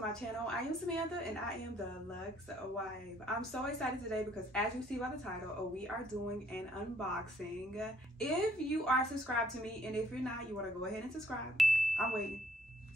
my channel. I am Samantha and I am the Luxe Wife. I'm so excited today because as you see by the title, uh, we are doing an unboxing. If you are subscribed to me and if you're not, you want to go ahead and subscribe. I'm waiting.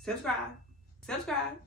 Subscribe. Subscribe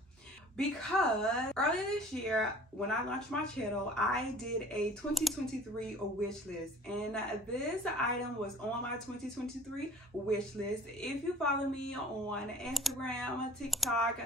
because earlier this year when I launched my channel, I did a 2023 wish list and this item was on my 2023 wish list. If you follow me on Instagram, TikTok,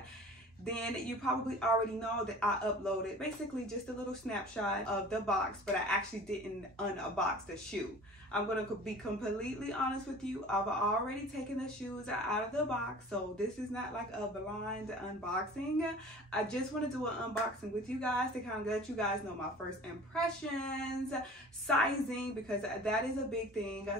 then you probably already know that I uploaded basically just a little snapshot of the box, but I actually didn't unbox the shoe. I'm gonna be completely honest with you. I've already taken the shoes out of the box, so this is not like a blind unboxing. I just wanna do an unboxing with you guys to kind of let you guys know my first impressions, sizing, because that is a big thing, uh,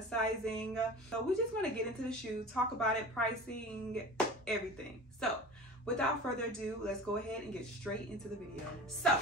sizing. So we just wanna get into the shoe, talk about it, pricing, everything. So without further ado, let's go ahead and get straight into the video. So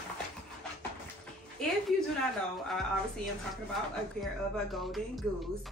if you do not know, I obviously am talking about a pair of a golden goose.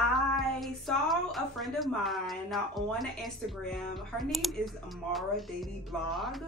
I saw a friend of mine uh, on Instagram. Her name is Amara Daily Blog.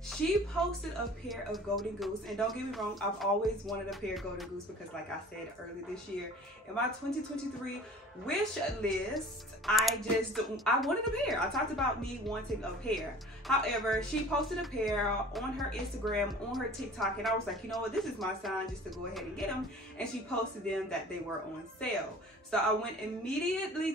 She posted a pair of golden goose. And don't get me wrong, I've always wanted a pair of golden goose because like I said earlier this year, in my 2023 wish list, I just, I wanted a pair. I talked about me wanting a pair. However, she posted a pair on her Instagram, on her TikTok, and I was like, you know what, this is my sign just to go ahead and get them. And she posted them that they were on sale. So I went immediately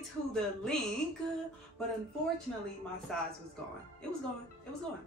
to the link, but unfortunately my size was gone. It was gone, it was gone.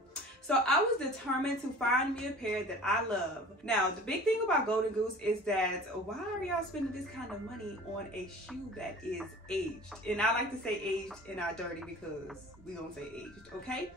So I was determined to find me a pair that I love. Now, the big thing about Golden Goose is that why are y'all spending this kind of money on a shoe that is aged? And I like to say aged and not dirty because we don't say aged, okay?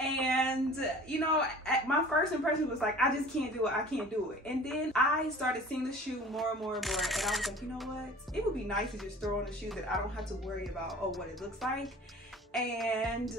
And, you know, my first impression was like, I just can't do it. I can't do it. And then I started seeing the shoe more and more and more. And I was like, you know what? It would be nice to just throw on a shoe that I don't have to worry about, oh, what it looks like. And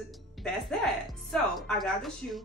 that's that. So I got the shoe.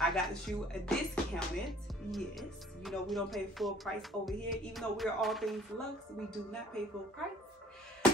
I got the shoe discounted. Yes, you know we don't pay full price over here. Even though we're all things luxe, we do not pay full price.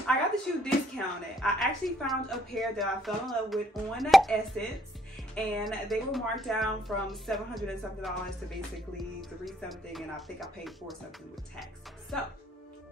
I got the shoe discounted. I actually found a pair that I fell in love with on SSENSE and they were marked down from 700 and something dollars to basically three something and I think I paid four something with tax. So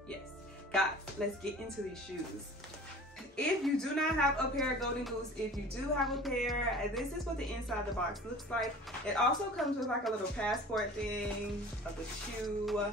yes, guys, let's get into these shoes if you do not have a pair of golden goose if you do have a pair this is what the inside of the box looks like. It also comes with like a little passport thing of the shoe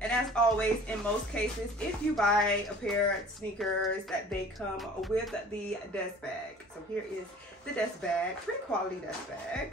and as always in most cases if you buy a pair of sneakers that they come with the dust bag. So here is the dust bag pretty quality dust bag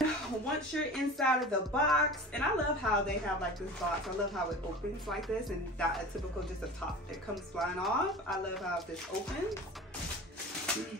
once you're inside of the box and i love how they have like this box. I love how it opens like this and not a typical just a top that comes flying off. I love how this opens.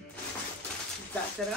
Da, da, da,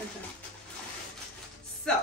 so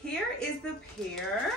here is the pair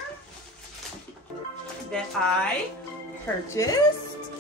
that i purchased.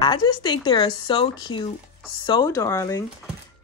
I just think they're so cute so darling.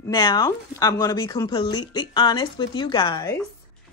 Now, I'm going to be completely honest with you guys.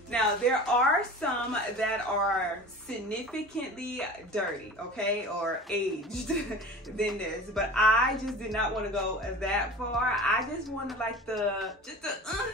Now, there are some that are significantly dirty, okay, or aged than this, but I just did not want to go that far. I just wanted like the, just a, uh,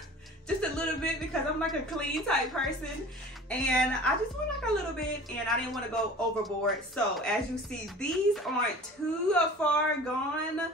just a little bit because I'm like a clean type person and I just went like a little bit and I didn't want to go overboard. So as you see, these aren't too far gone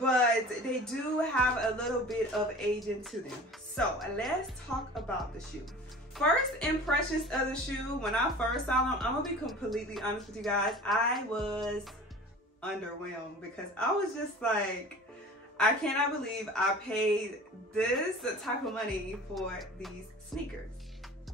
but they do have a little bit of age to them. So let's talk about the shoe. First impressions of the shoe, when I first saw them, I'm gonna be completely honest with you guys, I was underwhelmed because I was just like, I cannot believe I paid this type of money for these sneakers.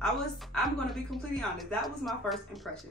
I was, I'm gonna be completely honest, that was my first impression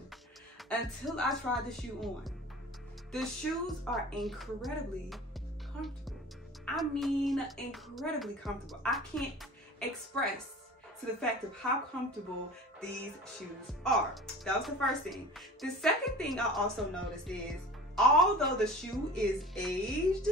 until I tried the shoe on. The shoes are incredibly comfortable. I mean, incredibly comfortable. I can't express to the fact of how comfortable these shoes are. That was the first thing. The second thing I also noticed is, although the shoe is aged,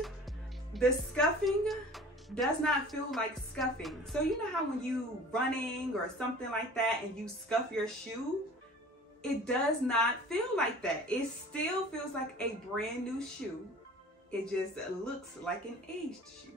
the scuffing does not feel like scuffing. So you know how when you running or something like that and you scuff your shoe, it does not feel like that. It still feels like a brand new shoe it just looks like an aged shoe.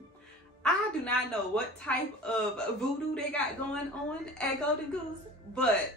I do not know what type of voodoo they got going on at Golden Goose, but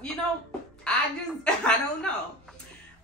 you know, I just, I don't know.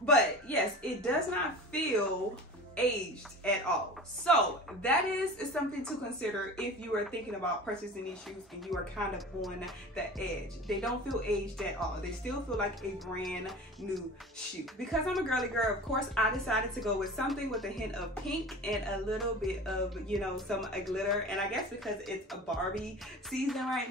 But yes, it does not feel aged at all. So that is, something to consider if you are thinking about purchasing these shoes and you are kind of on the edge. They don't feel aged at all. They still feel like a brand new shoe. Because I'm a girly girl, of course, I decided to go with something with a hint of pink and a little bit of, you know, some glitter. And I guess because it's a Barbie season right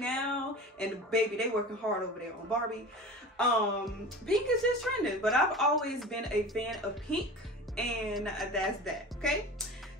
now and baby, they working hard over there on Barbie. Um, pink is just trending, but I've always been a fan of pink and that's that, okay?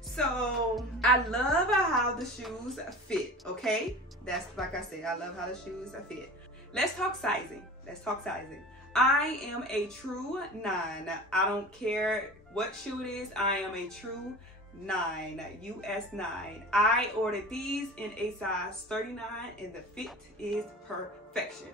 So I love how the shoes fit, okay? That's like I said, I love how the shoes fit. Let's talk sizing. Let's talk sizing. I am a true nine. I don't care what shoe it is. I am a true nine, US nine. I ordered these in a size 39 and the fit is perfection.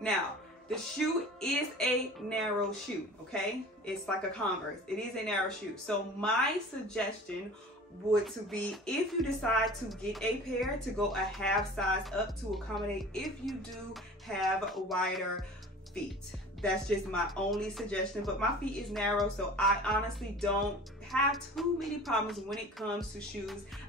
Now, the shoe is a narrow shoe, okay? It's like a Converse. It is a narrow shoe. So my suggestion would to be if you decide to get a pair to go a half size up to accommodate if you do have wider feet. That's just my only suggestion, but my feet is narrow, so I honestly don't have too many problems when it comes to shoes.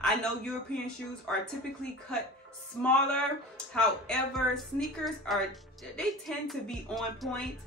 I know European shoes are typically cut smaller. However, sneakers are, they tend to be on point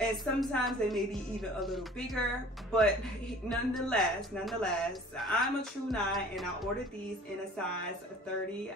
and sometimes they may be even a little bigger but nonetheless nonetheless i'm a true nine and i ordered these in a size 39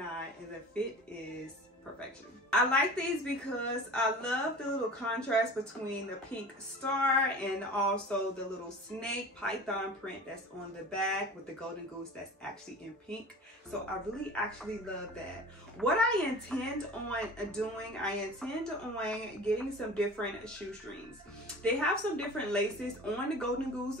and the fit is perfection. I like these because I love the little contrast between the pink star and also the little snake python print that's on the back with the golden goose that's actually in pink. So I really actually love that. What I intend on doing, I intend on getting some different shoestrings. They have some different laces on the Golden Goose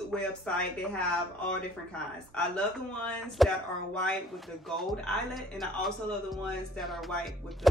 website. They have all different kinds. I love the ones that are white with the gold eyelet and I also love the ones that are white with the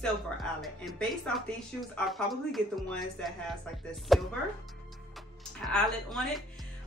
silver eyelet. And based off these shoes, I'll probably get the ones that has like the silver eyelet on it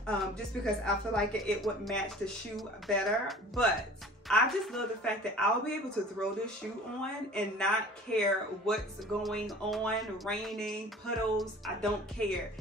um, just because I feel like it, it would match the shoe better. But I just love the fact that I'll be able to throw this shoe on and not care what's going on, raining, puddles, I don't care.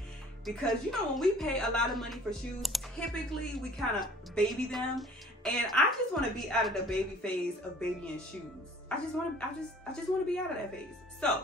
Because you know, when we pay a lot of money for shoes, typically we kind of baby them. And I just want to be out of the baby phase of babying shoes. I just want to, I just, I just want to be out of that phase. So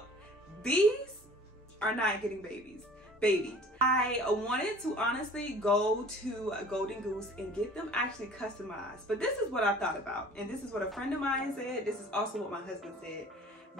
these are not getting babies baby. I wanted to honestly go to Golden Goose and get them actually customized. But this is what I thought about. And this is what a friend of mine said. This is also what my husband said.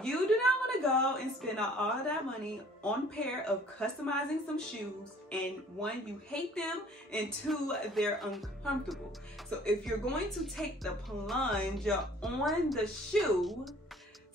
You do not want to go and spend all that money on a pair of customizing some shoes and one, you hate them and two, they're uncomfortable. So if you're going to take the plunge on the shoe,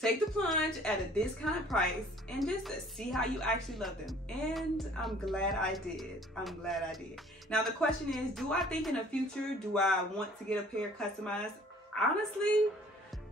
Take the plunge at a discount price and just see how you actually love them. And I'm glad I did. I'm glad I did. Now the question is, do I think in the future, do I want to get a pair customized? Honestly,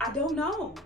I don't know.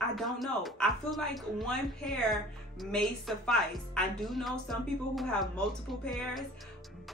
I don't know. I feel like one pair may suffice. I do know some people who have multiple pairs,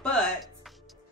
but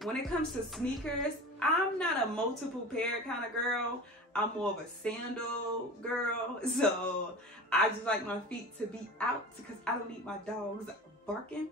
when it comes to sneakers, I'm not a multiple pair kind of girl. I'm more of a sandal girl. So I just like my feet to be out because I don't need my dogs barking.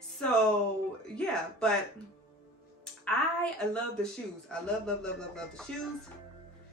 So yeah, but I love the shoes. I love, love, love, love, love the shoes.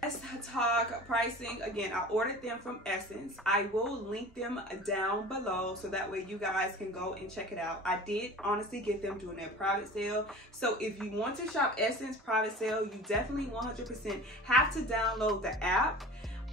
Let's talk pricing. Again, I ordered them from SSENSE. I will link them down below so that way you guys can go and check it out. I did honestly get them during their private sale. So if you want to shop SSENSE private sale, you definitely 100% have to download the app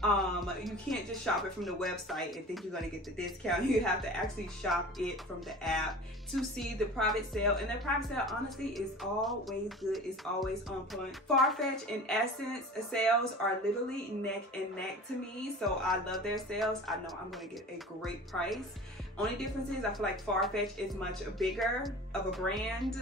um you can't just shop it from the website and think you're to get the discount. You have to actually shop it from the app to see the private sale. And the private sale honestly is always good. It's always on point. Farfetch and SSENSE sales are literally neck and neck to me. So i love their sales. I know i'm to get a great price. Only difference is I feel like Farfetch is much bigger of a brand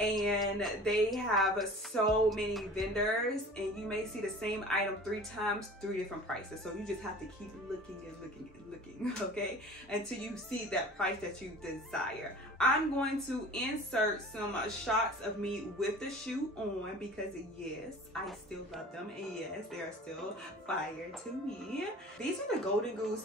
and they have so many vendors and you may see the same item three times, three different prices. So you just have to keep looking and looking and looking. okay? Until you see that price that you desire. I'm going to insert some shots of me with the shoe on because yes, I still love them and yes, they are still fire to me. These are the Golden Goose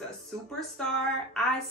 Superstar. I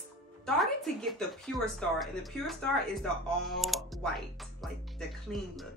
started to get the Pure Star and the Pure Star is the all white, like the clean look.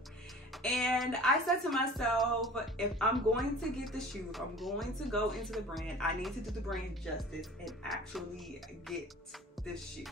And I said to myself, if I'm going to get the shoe, if I'm going to go into the brand, I need to do the brand justice and actually get this shoe.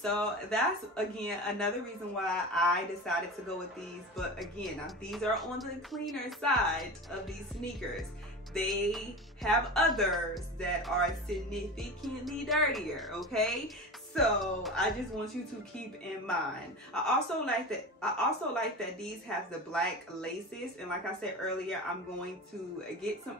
So that's again another reason why I decided to go with these. But again, these are on the cleaner side of these sneakers. They have others that are significantly dirtier, okay? So I just want you to keep in mind. I also like that I also like that these have the black laces. And like I said earlier I'm going to get some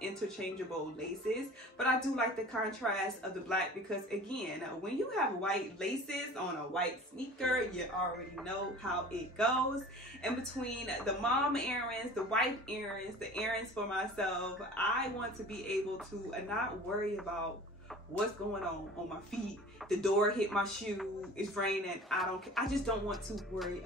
interchangeable laces. But I do like the contrast of the black because again when you have white laces on a white sneaker you already know how it goes. And between the mom errands the wife errands the errands for myself I want to be able to not worry about what's going on on my feet. The door hit my shoe. It's raining. I don't i just don't want to worry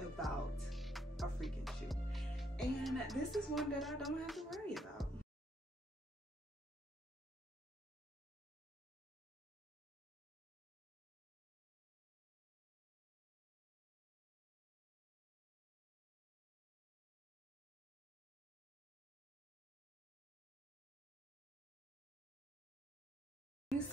about a freaking shoe. And this is one that i don't have to worry about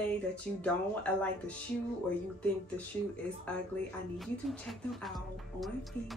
say that you don't like the shoe or you think the shoe is ugly, I need you to check them out on feet,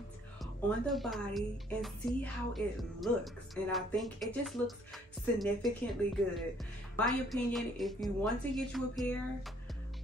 on the body, and see how it looks. And I think it just looks significantly good. My opinion, if you want to get you a pair,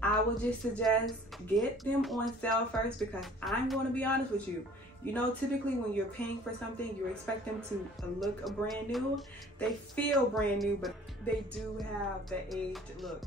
I would just suggest get them on sale first because I'm going to be honest with you. You know, typically when you're paying for something, you expect them to look brand new. They feel brand new, but they do have the aged look.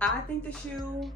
I think the shoe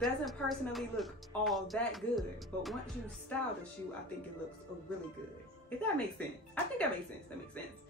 doesn't personally look all that good, but once you style the shoe, I think it looks really good. If that makes sense. I think that makes sense. That makes sense.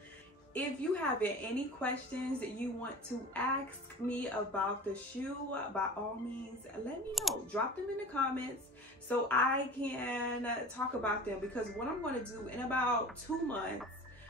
If you have any questions that you want to ask me about the shoe, by all means, let me know. Drop them in the comments so I can talk about them because what I'm going to do in about two months,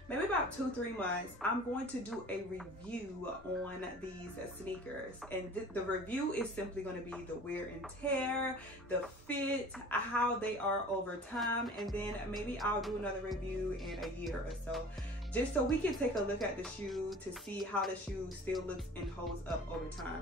maybe about two, three months, I'm going to do a review on these sneakers. And th the review is simply going to be the wear and tear, the fit, how they are over time, and then maybe I'll do another review in a year or so. Just so we can take a look at the shoe to see how the shoe still looks and holds up over time.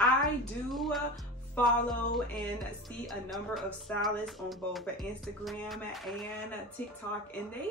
I do uh, follow and see a number of stylists on both Instagram and TikTok and they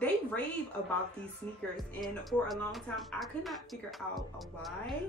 they rave about these sneakers and for a long time I could not figure out why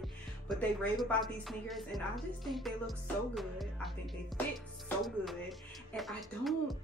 but they rave about these sneakers and I just think they look so good. I think they fit so good and I don't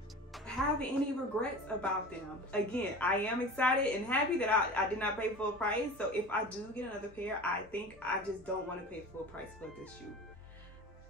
have any regrets about them. Again I am excited and happy that I, I did not pay full price so if I do get another pair I think I just don't want to pay full price for this shoe.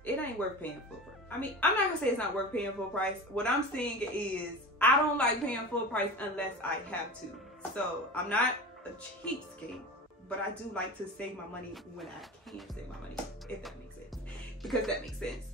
It ain't worth paying full price. I mean I'm not gonna say it's not worth paying full price. What I'm saying is I don't like paying full price unless I have to. So I'm not a cheapskate, but I do like to save my money when I can save my money, if that makes sense. Because that makes sense.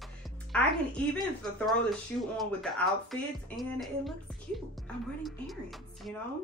I can even throw the shoe on with the outfits and it looks cute. I'm running errands, you know?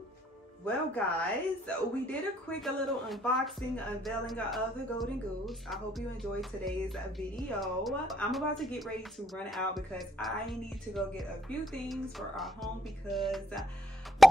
Well guys, we did a quick a little unboxing, unveiling of the Golden Goose. I hope you enjoyed today's video. I'm about to get ready to run out because I need to go get a few things for our home because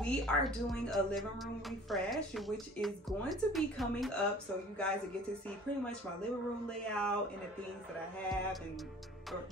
we are doing a living room refresh which is going to be coming up so you guys will get to see pretty much my living room layout and the things that I have and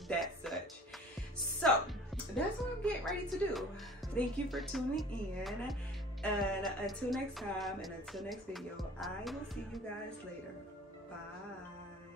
that such. So that's what I'm getting ready to do. Thank you for tuning in. And until next time and until next video, I will see you guys later.